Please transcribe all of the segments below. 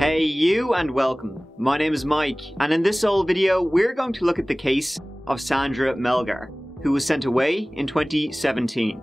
Hey you and welcome. My name is Mike and in this old video we're going to look at the case of Sandra Melgar, who was sent away in 2017.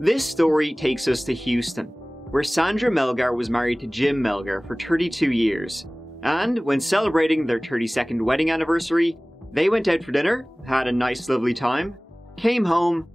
This story takes us to Houston, where Sandra Melgar was married to Jim Melgar for 32 years. And when celebrating their 32nd wedding anniversary, they went out for dinner, had a nice lovely time, came home,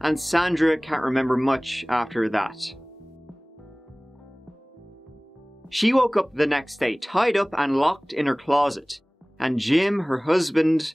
and Sandra can't remember much after that. She woke up the next day tied up and locked in her closet, and Jim, her husband,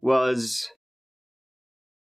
was.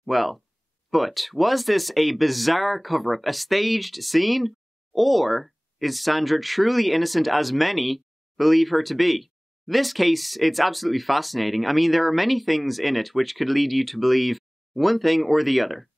Well, but was this a bizarre cover up, a staged scene? Or is Sandra truly innocent as many believe her to be? This case, it's absolutely fascinating. I mean, there are many things in it which could lead you to believe one thing or the other.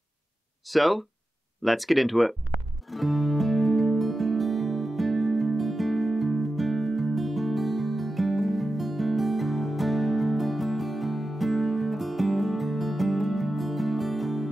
So, let's get into it.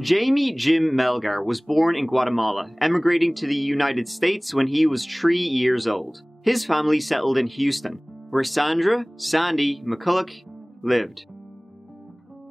Jaime Jim Melgar was born in Guatemala, emigrating to the United States when he was three years old. His family settled in Houston, where Sandra, Sandy McCulloch lived.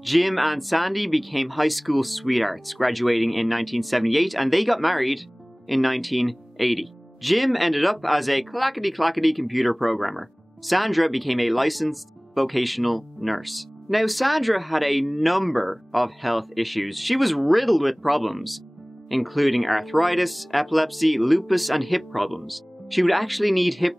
Jim and Sandy became high school sweethearts, graduating in 1978, and they got married in 1980. Jim ended up as a clackety clackety computer programmer. Sandra became a licensed vocational nurse. Now, Sandra had a number of health issues. She was riddled with problems, including arthritis, epilepsy, lupus, and hip problems. She would actually need hip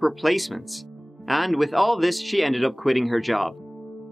replacements. And with all this, she ended up quitting her job.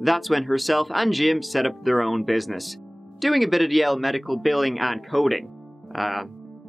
That's when herself and Jim set up their own business, doing a bit of Yale medical billing and coding. Uh,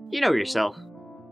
you know yourself.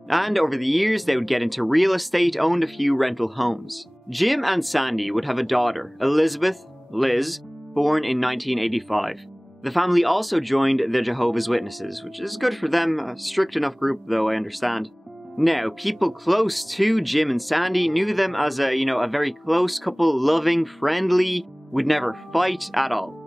And over the years, they would get into real estate, owned a few rental homes. Jim and Sandy would have a daughter, Elizabeth, Liz, born in 1985. The family also joined the Jehovah's Witnesses, which is good for them, a strict enough group though, I understand. Now, people close to Jim and Sandy knew them as a, you know, a very close couple, loving, friendly, would never fight at all.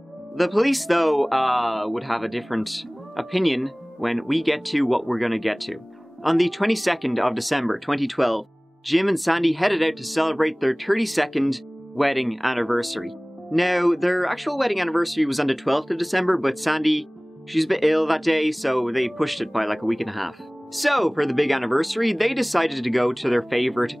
The police, though, uh, would have a different opinion when we get to what we're gonna get to. On the 22nd of December 2012, Jim and Sandy headed out to celebrate their 32nd wedding anniversary. Now, their actual wedding anniversary was on the 12th of December, but Sandy, she's a bit ill that day, so they pushed it by like a week and a half. So, for the big anniversary, they decided to go to their favorite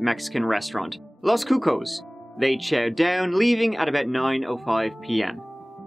Mexican restaurant, Los Cucos. They chowed down, leaving at about 9.05 pm.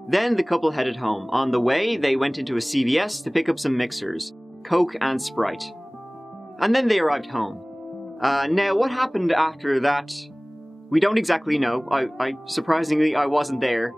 Then the couple headed home. On the way, they went into a CVS to pick up some mixers, Coke and Sprite. And then they arrived home. Uh, now, what happened after that we don't exactly know. I, I surprisingly I wasn't there,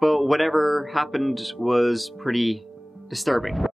but whatever happened was pretty disturbing.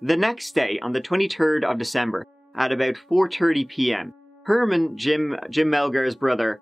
The next day, on the 23rd of December, at about 4:30 p.m., Herman, Jim Jim Melgar's brother,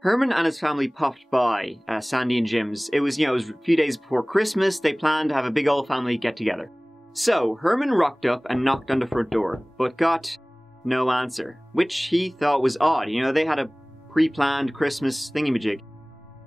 Herman and his family popped by uh, Sandy and Jim's. It was, you know, it was a few days before Christmas. They planned to have a big old family get together. So Herman rocked up and knocked on the front door, but got no answer, which he thought was odd. You know, they had a pre planned Christmas thingamajig.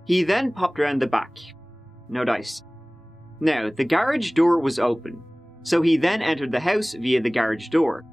He then popped around the back. No dice. Now, the garage door was open, so he then entered the house via the garage door,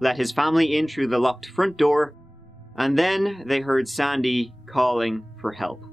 let his family in through the locked front door, and then they heard Sandy calling for help.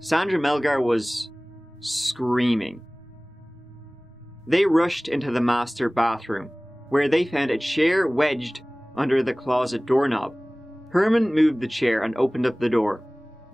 Sandra Melgar was screaming. They rushed into the master bathroom, where they found a chair wedged under the closet doorknob. Herman moved the chair and opened up the door,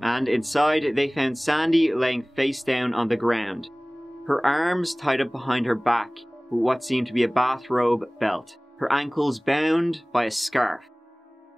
and inside they found Sandy laying face down on the ground, her arms tied up behind her back with what seemed to be a bathrobe belt, her ankles bound by a scarf.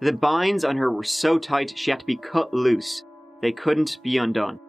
The binds on her were so tight she had to be cut loose. They couldn't be undone.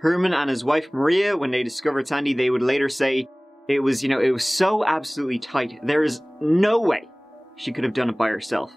Herman and his wife Maria, when they discovered Sandy, they would later say, it was, you know, it was so absolutely tight. There is no way she could have done it by herself.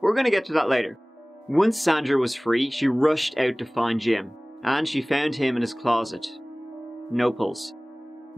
We're going to get to that later. Once Sandra was free, she rushed out to find Jim, and she found him in his closet. No pulse.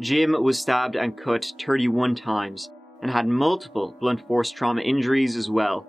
Jim was stabbed and cut 31 times, and had multiple blunt force trauma injuries as well.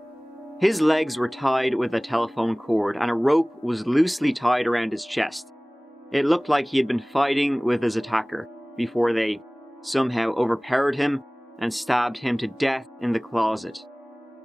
His legs were tied with a telephone cord, and a rope was loosely tied around his chest. It looked like he had been fighting with his attacker before they somehow overpowered him and stabbed him to death in the closet.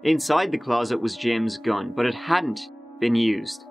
Inside the closet was Jim's gun, but it hadn't been used.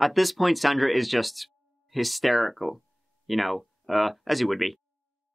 At this point, Sandra is just hysterical, you know, uh, as you would be.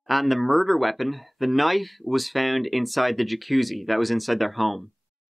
And the murder weapon, the knife, was found inside the jacuzzi that was inside their home.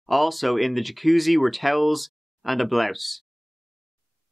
Also, in the jacuzzi were towels and a blouse.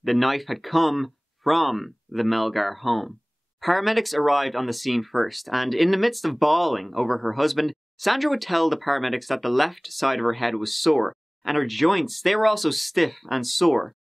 The knife had come from the Melgar home. Paramedics arrived on the scene first, and in the midst of bawling over her husband, Sandra would tell the paramedics that the left side of her head was sore, and her joints, they were also stiff and sore.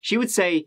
She would say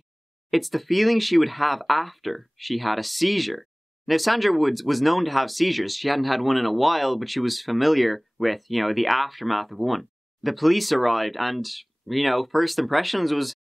it's the feeling she would have after she had a seizure. Now, Sandra Woods was known to have seizures. She hadn't had one in a while, but she was familiar with, you know, the aftermath of one. The police arrived, and, you know, first impressions was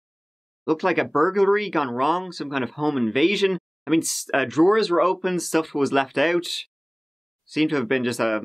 looked like a burglary gone wrong, some kind of home invasion. I mean, uh, drawers were open, stuff was left out. Seemed to have been just a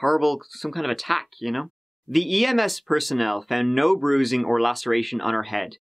horrible, some kind of attack, you know? The EMS personnel found no bruising or laceration on her head,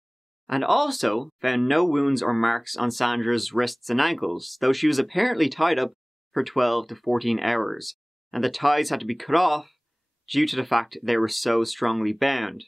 and also found no wounds or marks on Sandra's wrists and ankles, though she was apparently tied up for 12 to 14 hours, and the ties had to be cut off due to the fact they were so strongly bound.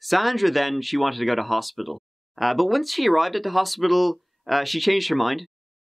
Sandra then, she wanted to go to hospital, uh, but once she arrived at the hospital, uh, she changed her mind.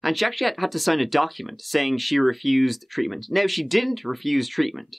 And she actually had to sign a document saying she refused treatment. Now, she didn't refuse treatment.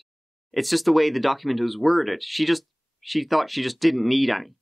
It's just the way the document was worded. She just, she thought she just didn't need any.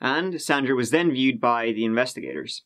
And Sandra was then viewed by the investigators.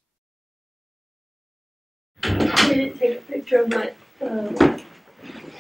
I didn't take a picture of my uh,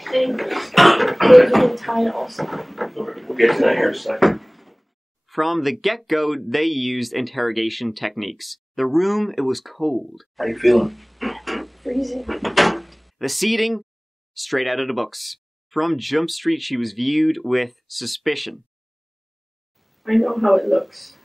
thing. It was tied also. We'll get to that here in a second. From the get go, they used interrogation techniques. The room, it was cold. How you feeling? Freezing. The seating, straight out of the books. From Jump Street, she was viewed with suspicion. I know how it looks.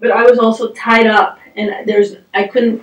But I was also tied up, and there's, I couldn't,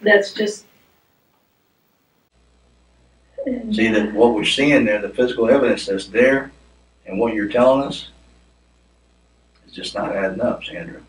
that's just. See that what we're seeing there, the physical evidence that's there, and what you're telling us, is just not adding up, Sandra.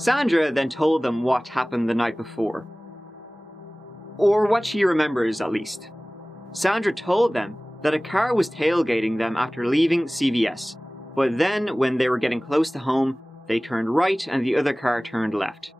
Sandra then told them what happened the night before. Or what she remembers, at least. Sandra told them that a car was tailgating them after leaving CVS, but then when they were getting close to home, they turned right and the other car turned left.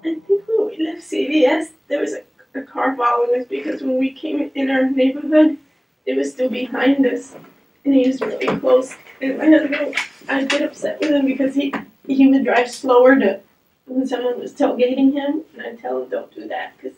I think when we left CVS, there was a, a car following us because when we came in our neighborhood, it was still behind us, and he was really close. And my husband, I'd get upset with him because he he would drive slower to when someone was tailgating him, and I'd tell him don't do that because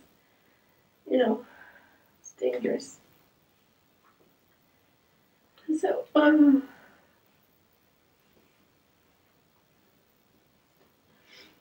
you know it's dangerous. So um.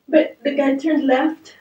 But the guy turned left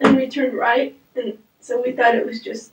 and we turned right, and so we thought it was just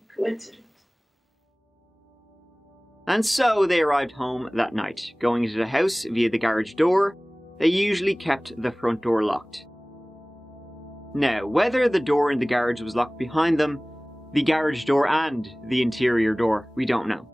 a coincidence. And so they arrived home that night, going into the house via the garage door. They usually kept the front door locked. Now, whether the door in the garage was locked behind them, the garage door and the interior door, we don't know.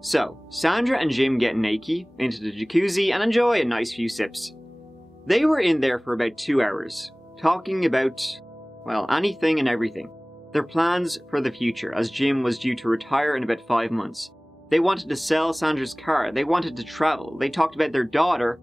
So, Sandra and Jim get naked into the jacuzzi and enjoy a nice few sips. They were in there for about two hours, talking about, well, anything and everything. Their plans for the future, as Jim was due to retire in about five months. They wanted to sell Sandra's car, they wanted to travel, they talked about their daughter,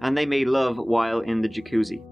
and they made love while in the jacuzzi.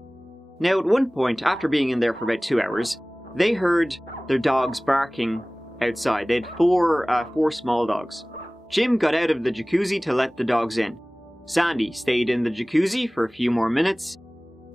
Now, at one point, after being in there for about two hours, they heard their dogs barking outside. They had four, uh, four small dogs. Jim got out of the jacuzzi to let the dogs in. Sandy stayed in the jacuzzi for a few more minutes,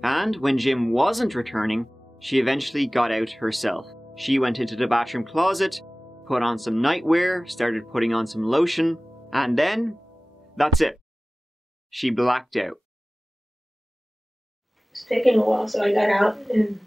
and when Jim wasn't returning, she eventually got out herself. She went into the bathroom closet, put on some nightwear, started putting on some lotion, and then that's it. She blacked out. It's taking a while, so I got out and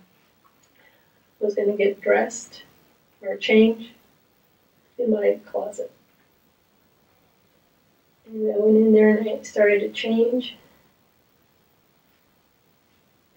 was gonna get dressed or change in my closet. And I went in there and I started to change.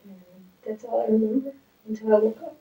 And that's all I remember until I woke up.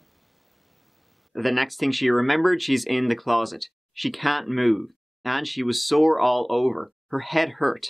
The next thing she remembered, she's in the closet. She can't move, and she was sore all over. Her head hurt,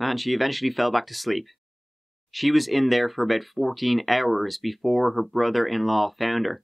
and she eventually fell back to sleep. She was in there for about 14 hours before her brother in law found her.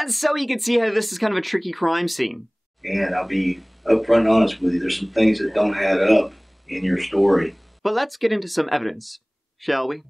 And so you can see how this is kind of a tricky crime scene. And I'll be upfront and honest with you, there's some things that don't add up in your story. But let's get into some evidence, shall we?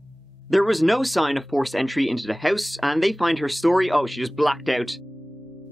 There was no sign of forced entry into the house, and they find her story oh, she just blacked out.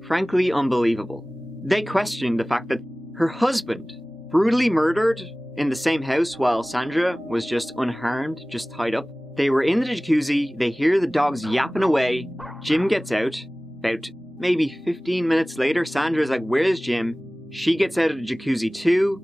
Frankly, unbelievable. They question the fact that her husband, brutally murdered in the same house while Sandra was just unharmed, just tied up. They were in the jacuzzi, they hear the dogs yapping away. Jim gets out. About maybe 15 minutes later, Sandra's like, Where's Jim? She gets out of the jacuzzi too,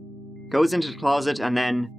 goes into the closet, and then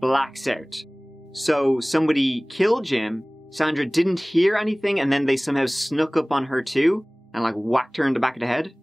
blacks out. So somebody killed Jim. Sandra didn't hear anything, and then they somehow snuck up on her too and like whacked her in the back of the head.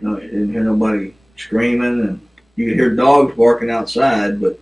No, you didn't hear nobody screaming, and you could hear dogs barking outside, but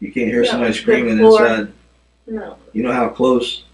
you can't hear Yeah, somebody screaming floor. inside. No, You know how close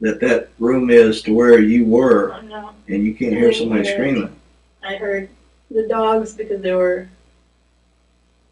that that room is to where you were, no. and you can't I hear somebody hear screaming. I heard the dogs because they were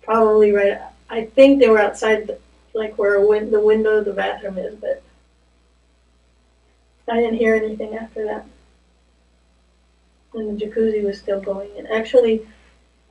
probably right. I think they were outside, the, like where win- the window of the bathroom is, but I didn't hear anything after that. And the jacuzzi was still going. And actually,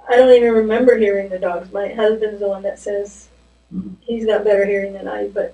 I don't even remember hearing the dogs. My husband's the one that says he's got better hearing than I, but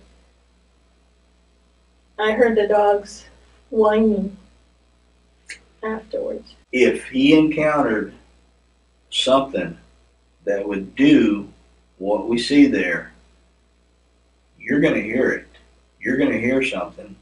I heard the dogs whining afterwards. If he encountered something that would do what we see there, you're going to hear it. You're going to hear something.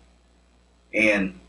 And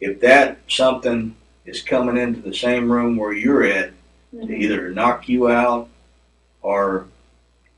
if that something is coming into the same room where you're at to mm-hmm. either knock you out or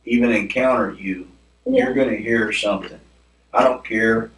even encounter you, Yeah. you're going to hear something. I don't care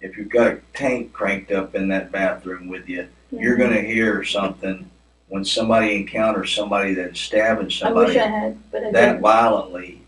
if you've got a tank cranked up in that bathroom with you, you're mm-hmm. going to hear something when somebody encounters somebody that's stabbing somebody I had, I that didn't. violently,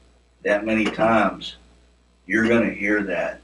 that many times. You're going to hear that.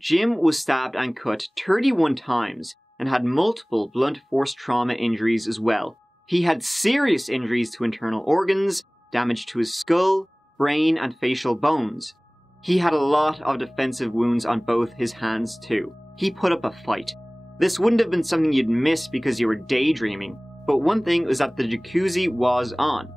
Jim was stabbed and cut 31 times and had multiple blunt force trauma injuries as well. He had serious injuries to internal organs, damage to his skull, brain, and facial bones. He had a lot of defensive wounds on both his hands too. He put up a fight. This wouldn't have been something you'd miss because you were daydreaming, but one thing was that the jacuzzi was on.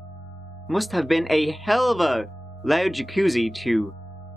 Must have been a hell of a loud jacuzzi to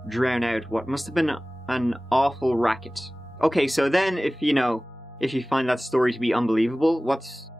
drown out what must have been an awful racket. Okay, so then if you know, if you find that story to be unbelievable, what's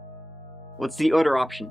what's the other option?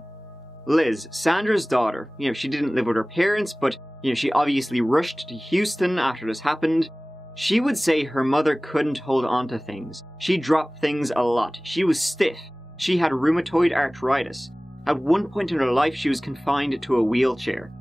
Liz, Sandra's daughter, you know, she didn't live with her parents, but you know, she obviously rushed to Houston after this happened. She would say her mother couldn't hold on to things. She dropped things a lot. She was stiff. She had rheumatoid arthritis. At one point in her life, she was confined to a wheelchair.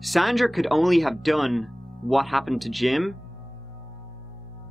Sandra could only have done what happened to Jim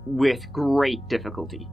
with great difficulty.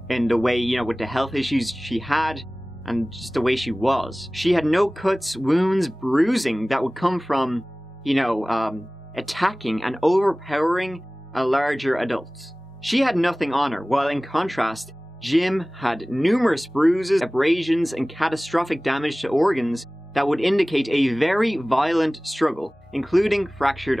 In the way, you know, with the health issues she had and just the way she was. She had no cuts, wounds, bruising that would come from, you know, um, attacking and overpowering a larger adult. She had nothing on her, while in contrast, Jim had numerous bruises, abrasions, and catastrophic damage to organs that would indicate a very violent struggle, including fractured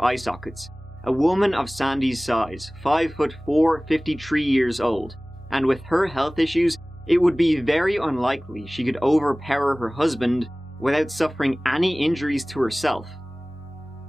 eye sockets. A woman of Sandy's size, 5 foot 4, 53 years old, and with her health issues, it would be very unlikely she could overpower her husband without suffering any injuries to herself.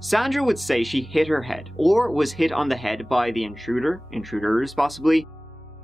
Sandra would say she hit her head, or was hit on the head by the intruder, intruders possibly,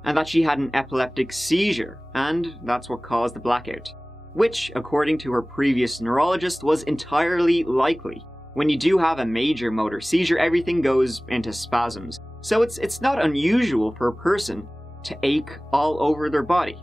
and that she had an epileptic seizure, and that's what caused the blackout. Which, according to her previous neurologist, was entirely likely. When you do have a major motor seizure, everything goes into spasms, so it's, it's not unusual for a person to ache all over their body.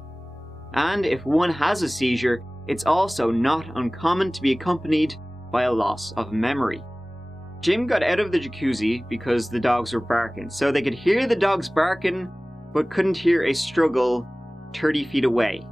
And if one has a seizure, it's also not uncommon to be accompanied by a loss of memory. Jim got out of the jacuzzi because the dogs were barking, so they could hear the dogs barking, but couldn't hear a struggle 30 feet away.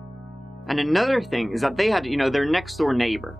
And another thing is that they had, you know, their next door neighbor.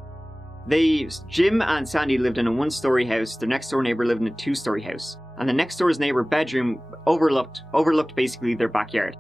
They, Jim and Sandy lived in a one story house, their next door neighbor lived in a two story house, and the next door's neighbor bedroom overlooked, overlooked basically their backyard.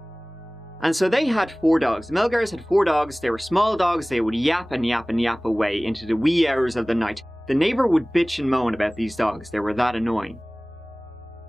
And so they had four dogs. The Melgars had four dogs. They were small dogs. They would yap and yap and yap away into the wee hours of the night. The neighbor would bitch and moan about these dogs. They were that annoying.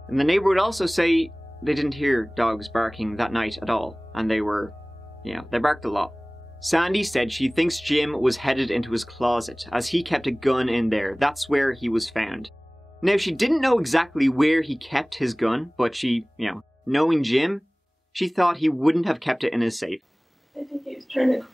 And the neighbor would also say they didn't hear dogs barking that night at all. And they were, you know, they barked a lot. Sandy said she thinks Jim was headed into his closet, as he kept a gun in there. That's where he was found. Now, she didn't know exactly where he kept his gun, but she, you know, knowing Jim, she thought he wouldn't have kept it in his safe. I think he was trying to go for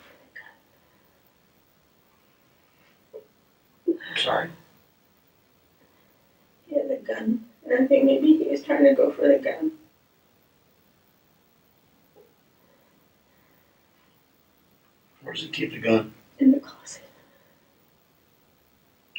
the gun. Sorry. He had a gun. And I think maybe he was trying to go for the gun. Where does he keep the gun? In the closet.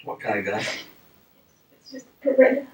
What kind of gun? It's just a Beretta.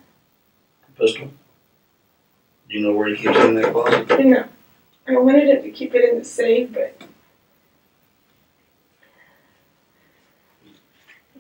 Pistol? Do you know where he keeps it in that closet? No. I wanted him to keep it in the safe, but.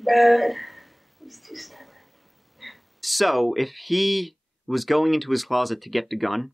But he's too stubborn. So, if he was going into his closet to get the gun,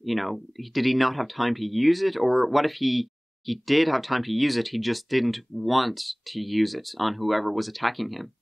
you know, did he not have time to use it? Or what if he he did have time to use it, he just didn't want to use it on whoever was attacking him?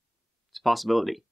It's a possibility.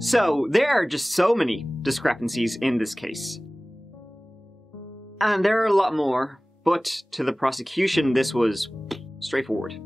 So, there are just so many discrepancies in this case. And there are a lot more, but to the prosecution, this was straightforward.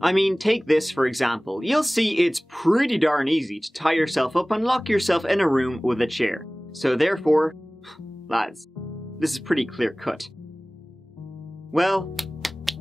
I mean, take this for example. You'll see it's pretty darn easy to tie yourself up and lock yourself in a room with a chair. So, therefore, lads, this is pretty clear cut. Well,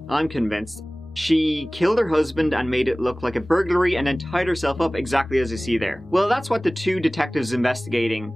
I'm convinced. She killed her husband and made it look like a burglary and then tied herself up exactly as you see there. Well, that's what the two detectives investigating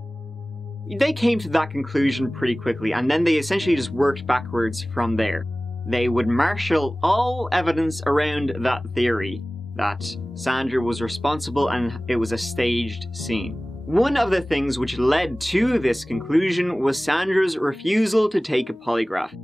they came to that conclusion pretty quickly and then they essentially just worked backwards from there. They would marshal all evidence around that theory that Sandra was responsible and it was a staged scene. One of the things which led to this conclusion was Sandra's refusal to take a polygraph,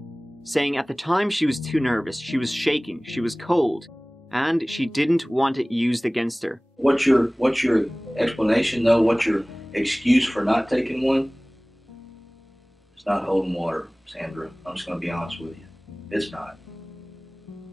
saying at the time she was too nervous, she was shaking, she was cold, and she didn't want it used against her. What's your What's your explanation though? What's your excuse for not taking one? It's not holding water, Sandra. I'm just going to be honest with you. It's not.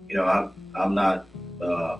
You know, I'm I'm not. Uh,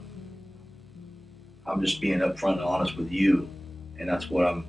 I'm just being upfront and honest with you, and that's what I'm.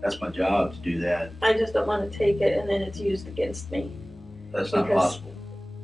That's my job to do that. I just don't want to take it and then it's used against me. That's not Because- possible.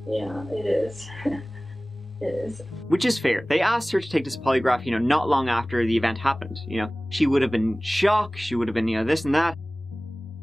Yeah, it is. it is. Which is fair. They asked her to take this polygraph, you know, not long after the event happened. You know, she would have been shocked, she would have been, you know, this and that.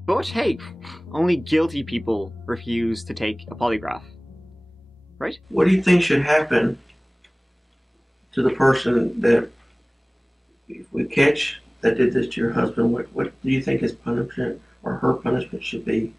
But hey, only guilty people refuse to take a polygraph. Right? What do you think should happen to the person that if we catch that did this to your husband? What what do you think his punishment or her punishment should be?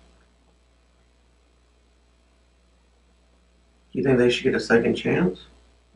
Do you think they should get a second chance?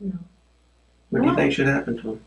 No. What do you think should happen to him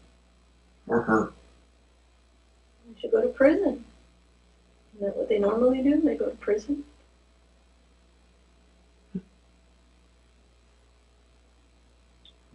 or her? They should go to prison. Isn't that what they normally do? They go to prison.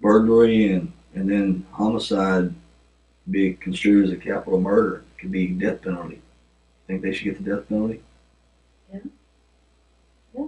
Burglary and and then homicide be construed as a capital murder. Could be death penalty. Think they should get the death penalty? Yeah. Yeah.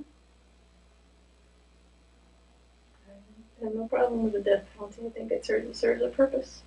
I have no problem with the death penalty. I think it serves, serves a purpose.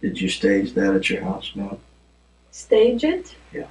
Did you stage that at your house, ma'am? Stage it? Yeah.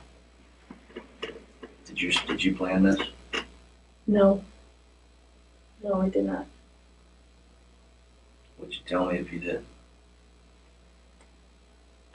Did you did you plan this? No. No, I did not. Would you tell me if you did?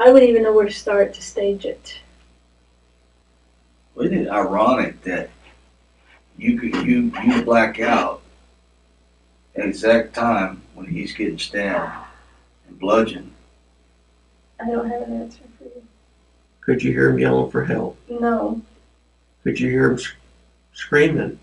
I wouldn't even know where to start to stage it. Isn't it ironic that you could you you black out at the exact time when he's getting stabbed and bludgeoned? I don't have an answer for you. Could you hear him yelling for help? No, Could you hear him sc- screaming?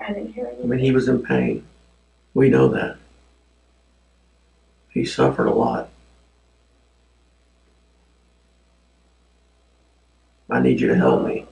I didn't hear anything. I anything. mean, he was in pain. We know that. He suffered a lot. I need you to help me.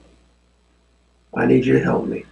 I need you to help me.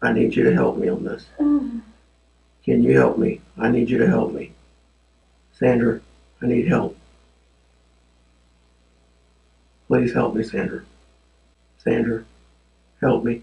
I need you to help me on this. Can you help me? I need you to help me. Sandra, I need help. Please help me, Sandra. Sandra, help me.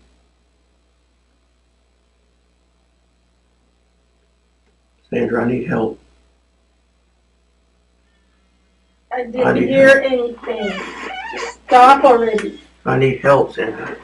Sandra, I need help. I I didn't need hear anything. Just stop already. I need help, Sandra.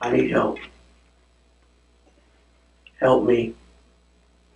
I need help. Help me.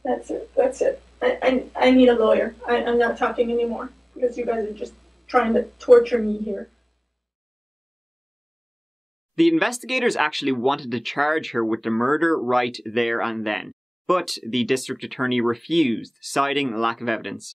That's it. That's it. I, I, I need a lawyer. I, I'm not talking anymore because you guys are just trying to torture me here. The investigators actually wanted to charge her with the murder right there and then, but the district attorney refused, citing lack of evidence.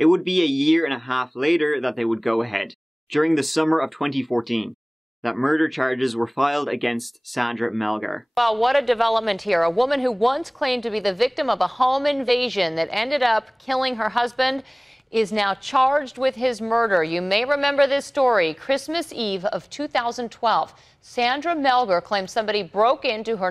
It would be a year and a half later that they would go ahead, during the summer of 2014, that murder charges were filed against Sandra Melgar. Well, what a development here. A woman who once claimed to be the victim of a home invasion that ended up killing her husband is now charged with his murder. You may remember this story. Christmas Eve of 2012, Sandra Melgar claimed somebody broke into her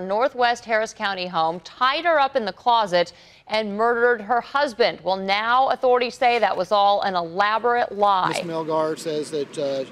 Northwest Harris County home, tied her up in the closet, and murdered her husband. Well, now authorities say that was all an elaborate Miss lie. Melgar says that uh,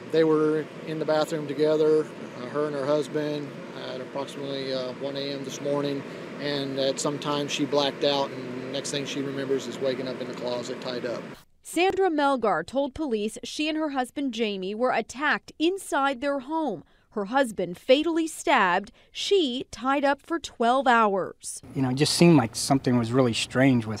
they were in the bathroom together, uh, her and her husband, at approximately uh, 1 a.m. this morning, and at some time she blacked out, and next thing she remembers is waking up in the closet tied up. Sandra Melgar told police she and her husband Jaime were attacked inside their home. Her husband fatally stabbed, she tied up for 12 hours. you know, it just seemed like something was really strange with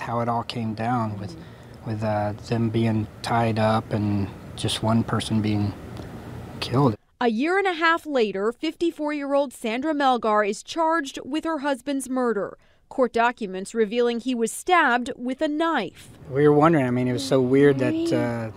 how it all came down, with with uh, them being tied up and just one person being killed. A year and a half later, 54 year old Sandra Melgar is charged with her husband's murder. Court documents revealing he was stabbed with a knife. We were wondering. I mean, it was so weird that uh,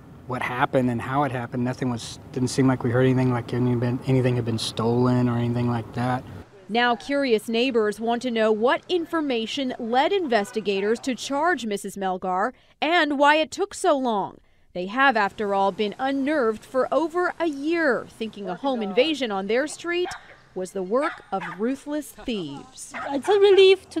what happened and how it happened. Nothing was didn't seem like we heard anything like any, been, anything had been stolen or anything like that. Now, curious neighbors want to know what information led investigators to charge Mrs. Melgar and why it took so long. They have, after all, been unnerved for over a year, thinking a home invasion on their street was the work of ruthless thieves. It's a relief to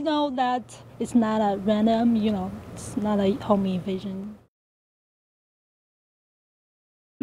know that it's not a random, you know, it's not a home invasion.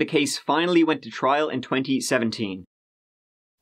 The case finally went to trial in 2017.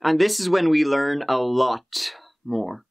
And this is when we learn a lot more.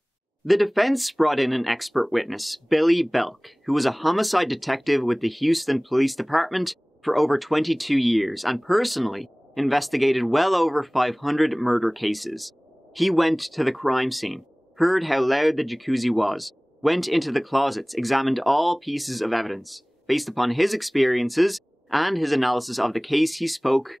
The defense brought in an expert witness, Billy Belk, who was a homicide detective with the Houston Police Department for over 22 years and personally investigated well over 500 murder cases. He went to the crime scene, heard how loud the jacuzzi was, went into the closets, examined all pieces of evidence. Based upon his experiences and his analysis of the case, he spoke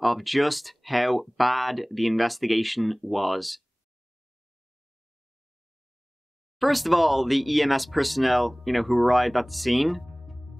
of just how bad the investigation was. First of all, the EMS personnel, you know, who arrived at the scene,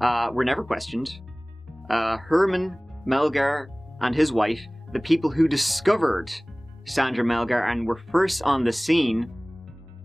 uh, were never questioned. Uh, Herman Melgar and his wife, the people who discovered Sandra Melgar and were first on the scene,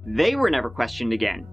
they were never questioned again.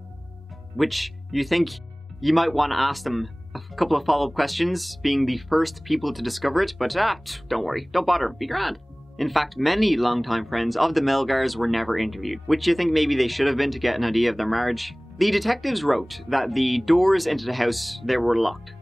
Which you think you might want to ask them a couple of follow up questions, being the first people to discover it, but ah, don't worry, don't bother, be grand. In fact, many longtime friends of the Melgars were never interviewed, which you think maybe they should have been to get an idea of their marriage. The detectives wrote that the doors into the house they were locked.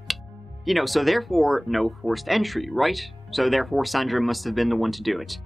You know, so therefore no forced entry, right? So therefore Sandra must have been the one to do it.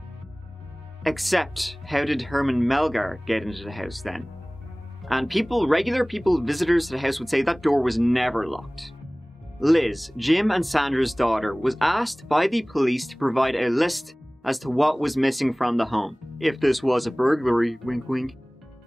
Except, how did Herman Melgar get into the house then? And people, regular people, visitors to the house would say that door was never locked. Liz, Jim and Sandra's daughter, was asked by the police to provide a list as to what was missing from the home. If this was a burglary, wink wink.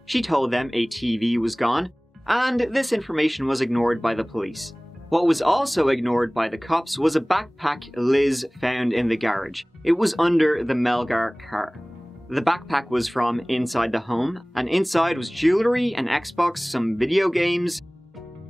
She told them a TV was gone, and this information was ignored by the police. What was also ignored by the cops was a backpack Liz found in the garage. It was under the Melgar car. The backpack was from inside the home, and inside was jewelry, an Xbox, some video games,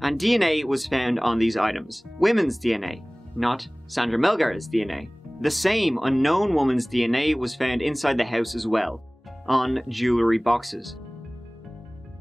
and DNA was found on these items. Women's DNA, not Sandra Melgar's DNA. The same unknown woman's DNA was found inside the house as well, on jewelry boxes.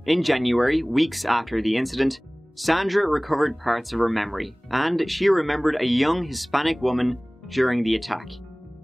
In January, weeks after the incident, Sandra recovered parts of her memory, and she remembered a young Hispanic woman during the attack.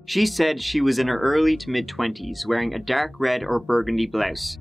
She said she was in her early to mid 20s, wearing a dark red or burgundy blouse,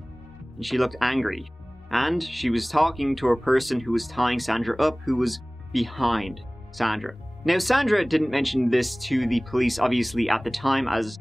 and she looked angry. And she was talking to a person who was tying Sandra up who was behind. Sandra. Now, Sandra didn't mention this to the police, obviously, at the time, as,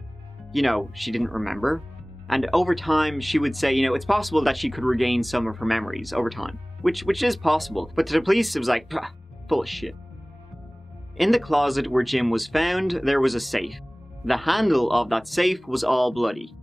you know, she didn't remember. And over time, she would say, you know, it's possible that she could regain some of her memories over time, which which is possible. But to the police, it was like, full of shit. In the closet where Jim was found, there was a safe. The handle of that safe was all bloody.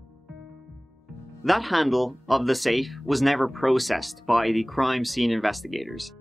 That handle of the safe was never processed by the crime scene investigators.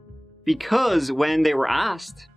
Because when they were asked,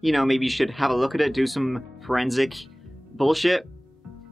you know, maybe you should have a look at it, do some forensic bullshit,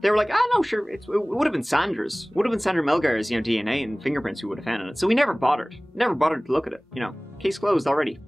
they were like, ah, no, sure, it would have been Sandra's. Would have been Sandra Melgar's, you know, DNA and fingerprints we would have found in it. So we never bothered. Never bothered to look at it. You know, case closed already.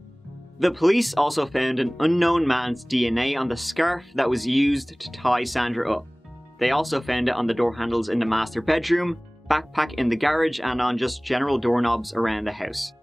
The police also found an unknown man's DNA on the scarf that was used to tie Sandra up. They also found it on the door handles in the master bedroom, backpack in the garage, and on just general doorknobs around the house.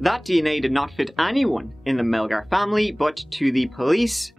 That DNA did not fit anyone in the Melgar family, but to the police,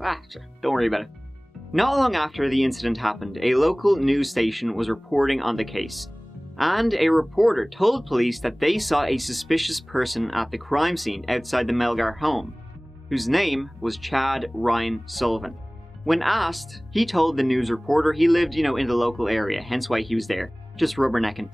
ah, don't worry about it. Not long after the incident happened, a local news station was reporting on the case, and a reporter told police that they saw a suspicious person at the crime scene outside the Melgar home, whose name was Chad Ryan Sullivan. When asked, he told the news reporter he lived, you know, in the local area, hence why he was there, just rubbernecking.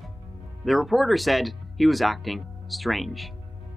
The reporter said he was acting strange.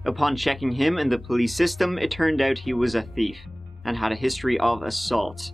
Upon checking him in the police system, it turned out he was a thief and had a history of assault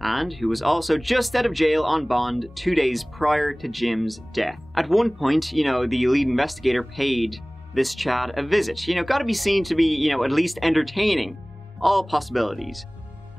and who was also just out of jail on bond two days prior to Jim's death. At one point, you know, the lead investigator paid this Chad a visit. You know, gotta be seen to be, you know, at least entertaining all possibilities.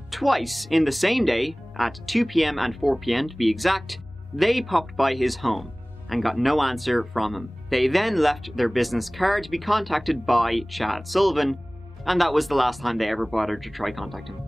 Twice in the same day, at 2 pm and 4 pm to be exact, they popped by his home and got no answer from him. They then left their business card to be contacted by Chad Sullivan, and that was the last time they ever bothered to try contacting him.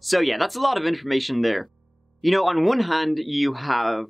So yeah, that's a lot of information there. You know, on one hand, you have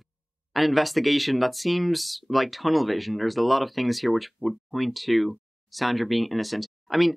an investigation that seems like tunnel vision. There's a lot of things here which would point to Sandra being innocent. I mean,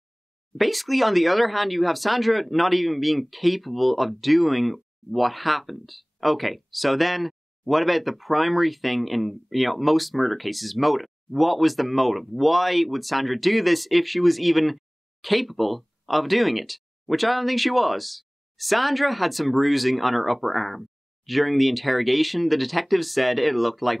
basically, on the other hand, you have Sandra not even being capable of doing what happened. Okay, so then what about the primary thing in, you know, most murder cases, motive? What was the motive? Why would Sandra do this if she was even capable of doing it? Which I don't think she was. Sandra had some bruising on her upper arm. During the interrogation, the detectives said it looked like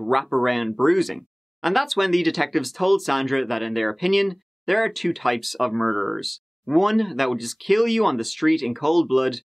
wraparound bruising. And that's when the detectives told Sandra that, in their opinion, there are two types of murderers. One that would just kill you on the street in cold blood,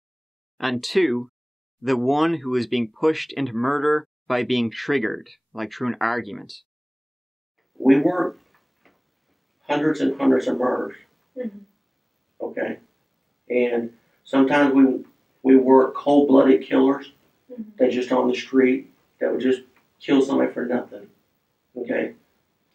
and two, the one who is being pushed into murder by being triggered, like through an argument. We work hundreds and hundreds of murders. Mm-hmm. Okay? And Sometimes we we work cold blooded killers mm-hmm. that just on the street that would just kill somebody for nothing. Okay.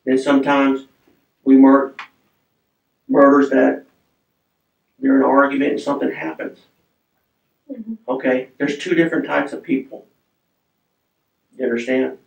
Then sometimes we work murders that they're in an argument and something happens. Mm-hmm. Okay. There's two different types of people. You understand?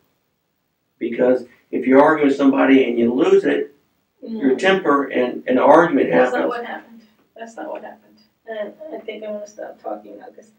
Because if you argue with somebody and you lose it, your temper and an argument That's happens. That's not what happened. That's not what happened. And I think I'm gonna stop talking now because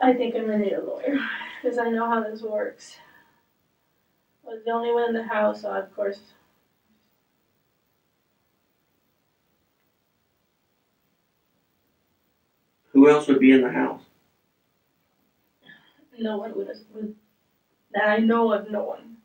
I think I'm gonna need a lawyer because I know how this works. I was the only one in the house, so of course. Who else would be in the house? No one would, would that I know of. No one.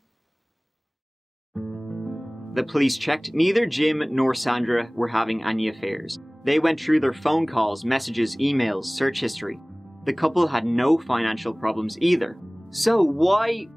The police checked neither Jim nor Sandra were having any affairs. They went through their phone calls, messages, emails, search history. The couple had no financial problems either. So, why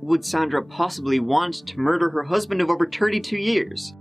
would Sandra possibly want to murder her husband of over 32 years?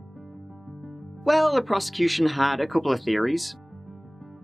Well, the prosecution had a couple of theories.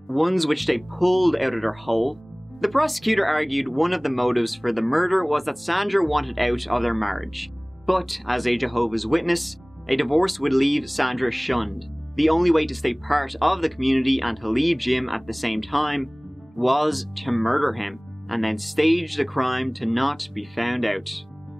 Ones which they pulled out of their hole. The prosecutor argued one of the motives for the murder was that Sandra wanted out of their marriage. But, as a Jehovah's Witness, a divorce would leave Sandra shunned, the only way to stay part of the community and to leave Jim at the same time was to murder him and then stage the crime to not be found out.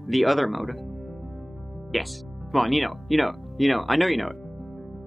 The other motive. Yes, come on, you know, you know, you know, I know you know it.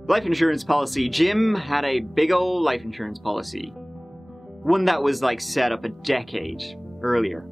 Life insurance policy. Jim had a big old life insurance policy. One that was like set up a decade earlier.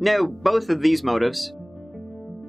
Now, both of these motives,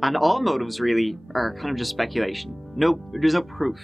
and all motives really, are kind of just speculation. No, there's no proof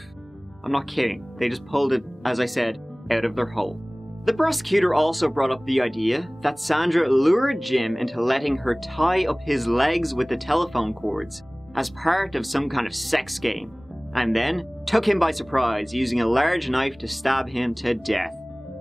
I'm not kidding. They just pulled it, as I said, out of their hole. The prosecutor also brought up the idea that Sandra lured Jim into letting her tie up his legs with the telephone cords as part of some kind of sex game, and then took him by surprise using a large knife to stab him to death.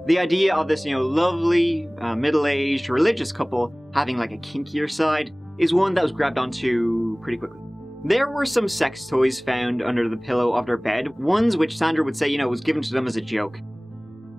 The idea of this, you know, lovely, uh, middle-aged, religious couple having like a kinkier side is one that was grabbed onto pretty quickly. There were some sex toys found under the pillow of their bed, ones which Sandra would say, you know, was given to them as a joke.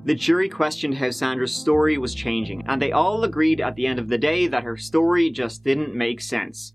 The jury questioned how Sandra's story was changing, and they all agreed at the end of the day that her story just didn't make sense.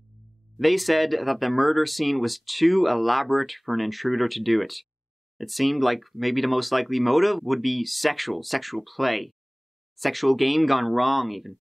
They said that the murder scene was too elaborate for an intruder to do it. It seemed like maybe the most likely motive would be sexual, sexual play. Sexual game gone wrong, even.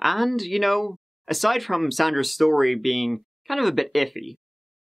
And, you know, aside from Sandra's story being kind of a bit iffy,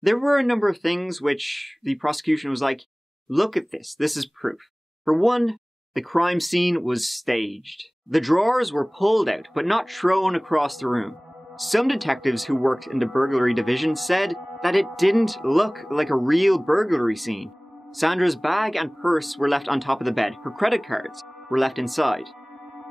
there were a number of things which the prosecution was like, look at this, this is proof. For one, the crime scene was staged. The drawers were pulled out, but not thrown across the room. Some detectives who worked in the burglary division said that it didn't look like a real burglary scene. Sandra's bag and purse were left on top of the bed. Her credit cards were left inside.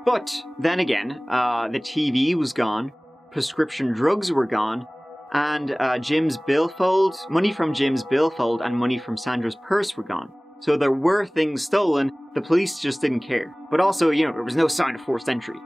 But then again, uh, the TV was gone, prescription drugs were gone, and uh, Jim's billfold, money from Jim's billfold, and money from Sandra's purse were gone. So there were things stolen, the police just didn't care. But also, you know, there was no sign of forced entry.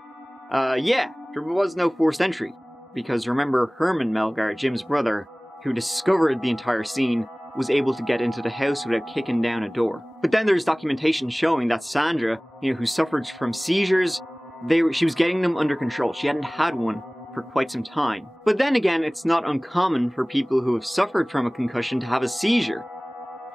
Uh, yeah, there was no forced entry. Because remember, Herman Melgar, Jim's brother, who discovered the entire scene, was able to get into the house without kicking down a door. But then there's documentation showing that Sandra, you know, who suffered from seizures, they were, she was getting them under control. She hadn't had one for quite some time. But then again, it's not uncommon for people who have suffered from a concussion to have a seizure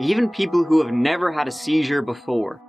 even people who have never had a seizure before.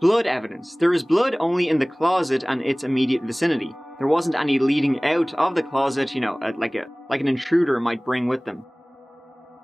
Blood evidence. There is blood only in the closet and its immediate vicinity. There wasn't any leading out of the closet, you know, uh, like a like an intruder might bring with them.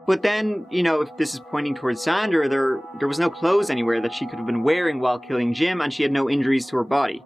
But then, you know, if this is pointing towards Sandra, there there was no clothes anywhere that she could have been wearing while killing Jim, and she had no injuries to her body.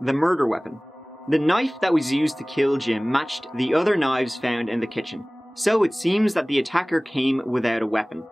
The murder weapon. The knife that was used to kill Jim matched the other knives found in the kitchen, so it seems that the attacker came without a weapon.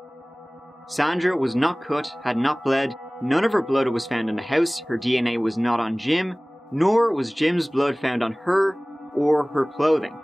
Sandra was not cut, had not bled, none of her blood was found in the house, her DNA was not on Jim, nor was Jim's blood found on her or her clothing.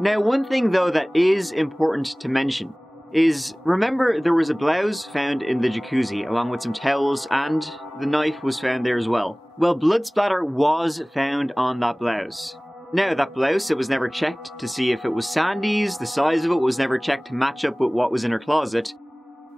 Now, one thing though that is important to mention is remember there was a blouse found in the jacuzzi along with some towels and the knife was found there as well. Well, blood splatter was found on that blouse. Now, that blouse, it was never checked to see if it was Sandy's, the size of it was never checked to match up with what was in her closet.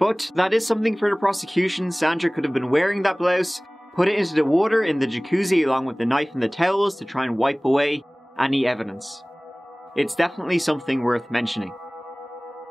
But that is something for the prosecution. Sandra could have been wearing that blouse, put it into the water in the jacuzzi along with the knife and the towels to try and wipe away any evidence. It's definitely something worth mentioning.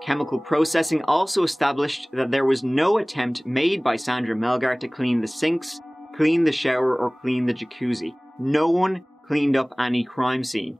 Chemical processing also established that there was no attempt made by Sandra Melgar to clean the sinks, clean the shower, or clean the jacuzzi. No one cleaned up any crime scene.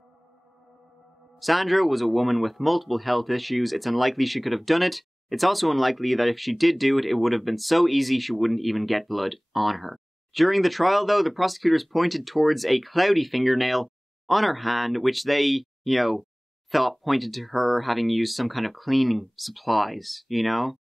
Sandra was a woman with multiple health issues. It's unlikely she could have done it. It's also unlikely that if she did do it, it would have been so easy she wouldn't even get blood on her. During the trial, though, the prosecutors pointed towards a cloudy fingernail on her hand, which they, you know, thought pointed to her having used some kind of cleaning supplies, you know?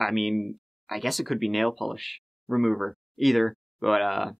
I mean, I guess it could be nail polish remover, either, but, uh,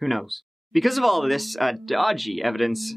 who knows? Because of all of this uh, dodgy evidence,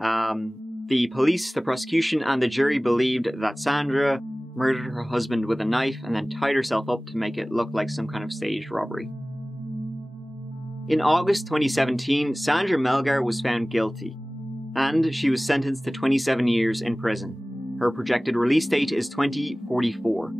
um, the police, the prosecution, and the jury believed that Sandra murdered her husband with a knife and then tied herself up to make it look like some kind of staged robbery. In August 2017, Sandra Melgar was found guilty, and she was sentenced to 27 years in prison. Her projected release date is 2044.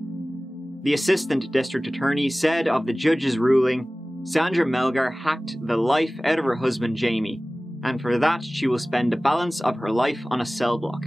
The assistant district attorney said of the judge's ruling Sandra Melgar hacked the life out of her husband Jaime, and for that she will spend the balance of her life on a cell block.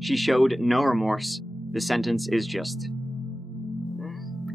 She showed no remorse. The sentence is just.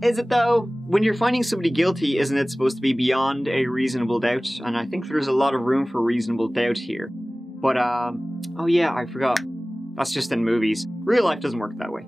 Is it though? When you're finding somebody guilty, isn't it supposed to be beyond a reasonable doubt? And I think there's a lot of room for reasonable doubt here. But, um, oh yeah, I forgot. That's just in movies. Real life doesn't work that way.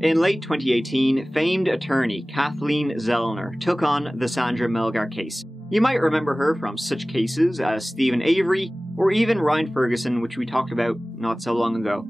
In late 2018, famed attorney Kathleen Zellner took on the Sandra Melgar case. You might remember her from such cases as Steven Avery or even Ryan Ferguson, which we talked about not so long ago.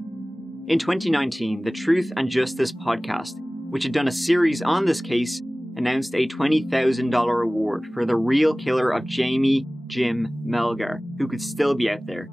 In 2019, the Truth and Justice podcast, which had done a series on this case, announced a $20,000 award for the real killer of Jaime Jim Melgar, who could still be out there.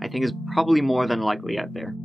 I think is probably more than likely out there.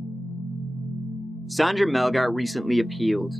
Sandra Melgar recently appealed,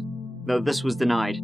though this was denied.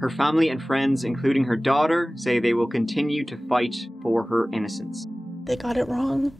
Her family and friends, including her daughter, say they will continue to fight for her innocence. They got it wrong.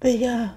They, uh,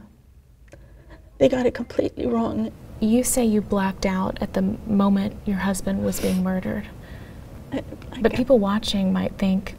they got it completely wrong. You say you blacked out at the moment your husband was being murdered. I, I but people watching might think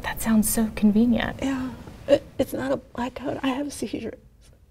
that sounds so convenient. Yeah, it, it's not a blackout. I have seizures,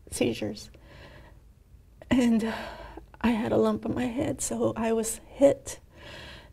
seizures, and uh, I had a lump on my head, so I was hit,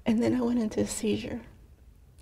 and then I went into a seizure.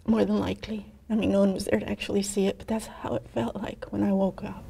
More than likely. I mean, no one was there to actually see it, but that's how it felt like when I woke up.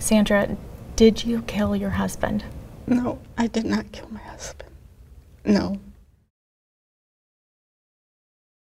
Sandra, did you kill your husband? No, I did not kill my husband. No.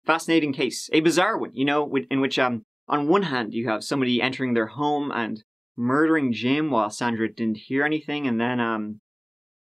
Fascinating case. A bizarre one, you know, in which, um, on one hand, you have somebody entering their home and murdering Jim while Sandra didn't hear anything, and then, um,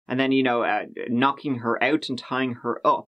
and then, you know, uh, knocking her out and tying her up.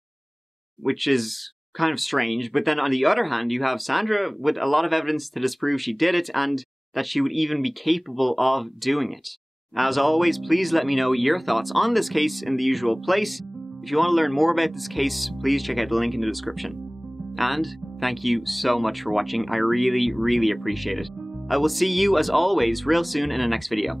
Which is kind of strange. But then on the other hand, you have Sandra with a lot of evidence to disprove she did it and that she would even be capable of doing it. As always, please let me know your thoughts on this case in the usual place. If you want to learn more about this case, please check out the link in the description. And thank you so much for watching, I really, really appreciate it. I will see you, as always, real soon in the next video.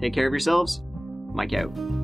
Take care of yourselves, Mike out.